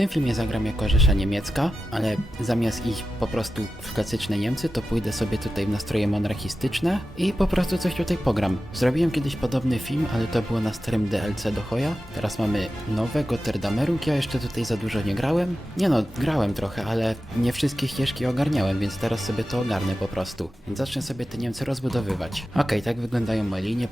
tym filmie zagram jako Rzesza Niemiecka, ale zamiast iść po prostu w klasyczne Niemcy, to pójdę sobie tutaj w nastroje monarchistyczne i po prostu coś tutaj pogram. Zrobiłem kiedyś podobny film, ale to było na starym DLC do Hoja. Teraz mamy nowe Gotterdamerung, ja jeszcze tutaj za dużo nie grałem. Nie no, grałem trochę, ale nie wszystkie ścieżki ogarniałem, więc teraz sobie to ogarnę po prostu. Więc zacznę sobie te Niemcy rozbudowywać. Okej, tak wyglądają moje linie,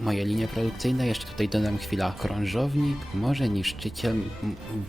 moje linie produkcyjne. Jeszcze tutaj dodam chwila krążownik, może niszczyciel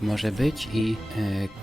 może być i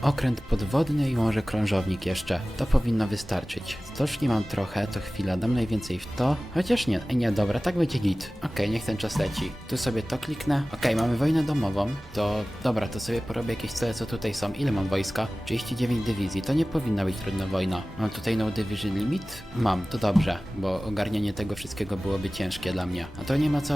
okręt podwodny i może krążownik jeszcze. To powinno wystarczyć. Stoczni mam trochę, to chwila, dam najwięcej w to. Chociaż nie, nie, dobra, tak będzie git. Okej, niech ten czas leci. Tu sobie to kliknę. Okej, mamy wojnę domową. To dobra, to sobie porobię jakieś cele, co tutaj są. Ile mam wojska? 39 dywizji. To nie powinna być trudna wojna. Mam tutaj no division limit? Mam, to dobrze, bo ogarnianie tego wszystkiego byłoby ciężkie dla mnie. A to nie ma co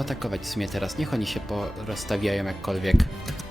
atakować w sumie teraz. Niech oni się porozstawiają jakkolwiek.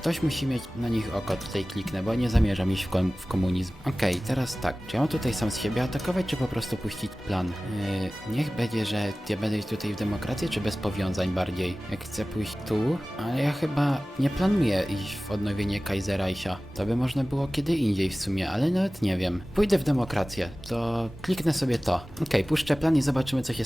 Ktoś musi mieć na nich oko, tutaj kliknę, bo nie zamierzam iść w, kom w komunizm. Okej, teraz tak. Czy ja mam tutaj sam z siebie atakować, czy po prostu puścić plan? Yy, niech będzie, że ja będę iść tutaj w demokrację, czy bez powiązań bardziej? Jak chcę pójść tu, ale ja chyba nie planuję iść w odnowienie Kaiserreicha. To by można było kiedy indziej w sumie, ale nawet nie wiem. Pójdę w demokrację, to kliknę sobie to. Okej, puszczę plan i zobaczymy co się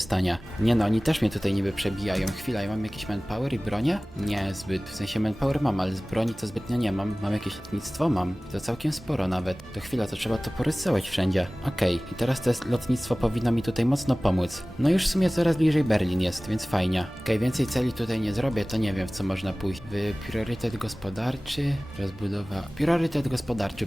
stanie. Nie no, oni też mnie tutaj niby przebijają. Chwila, ja mam jakiś manpower i bronię? Nie, zbyt. W sensie manpower mam, ale z broni to zbytnio nie mam. Mam jakieś lotnictwo? Mam. To całkiem sporo nawet. To chwila, to trzeba to porysować wszędzie. Okej, i teraz to jest lotnictwo powinno mi tutaj mocno pomóc. No już w sumie coraz bliżej Berlin jest, więc fajnie. Okej, więcej celi tutaj nie zrobię, to nie wiem w co można pójść. W priorytet gospodarczy, rozbudowa. Priorytet gospodarczy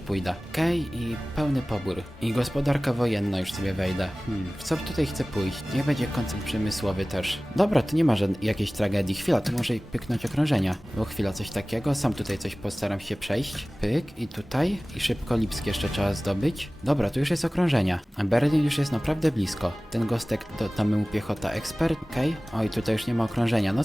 pójdę. Okej, i pełny pobór. I gospodarka wojenna już sobie wejdę. Hmm, w co tutaj chcę pójść? Niech będzie koncept przemysłowy też. Dobra, to nie ma żadnej jakiejś tragedii. Chwila, to może pyknąć okrążenia. Bo chwila, coś takiego. Sam tutaj coś postaram się przejść. Pyk i tutaj. I szybko Lipsk jeszcze trzeba zdobyć. Dobra, tu już jest okrążenia. A Berlin już jest naprawdę blisko. Ten gostek to tam mu piechota ekspert, okej. Oj, tutaj już nie ma okrążenia. No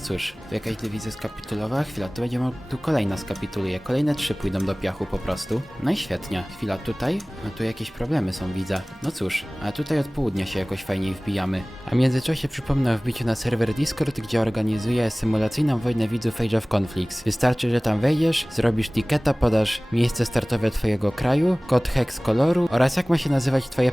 cóż, tu jakaś dywizja skapitulowała. Chwila, tu będzie mo- tu kolejna skapituluje. Kolejne trzy pójdą do piachu po prostu. No i świetnie. Chwila, tutaj. A tu jakieś problemy są, widzę. No cóż, a tutaj od południa się jakoś fajniej wbijamy. A w międzyczasie przypomnę o wbiciu na serwer Discord, gdzie organizuję symulacyjną wojnę widzów Age of Conflicts. Wystarczy, że tam wejdziesz, zrobisz ticketa, podasz miejsce startowe twojego kraju, kod hex koloru oraz jak ma się nazywać twoje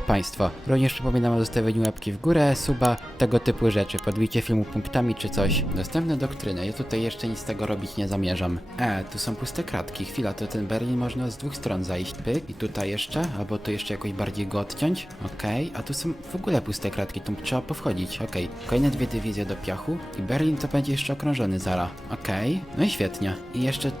państwo. Również przypominam o zostawieniu łapki w górę, suba, tego typu rzeczy, podbicie filmu punktami czy coś. Dostępne doktryny, ja tutaj jeszcze nic z tego robić nie zamierzam. E, tu są puste kratki, chwila, to ten Berlin można z dwóch stron zajść. Pyk, i tutaj jeszcze, albo tu jeszcze jakoś bardziej go odciąć. Okej, a tu są w ogóle puste kratki, tu trzeba powchodzić, okej. Kolejne dwie dywizje do piachu i Berlin to będzie jeszcze okrążony zara. Okej, no i świetnie. I jeszcze,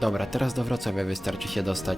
dobra, teraz do Wrocławia wystarczy się dostać.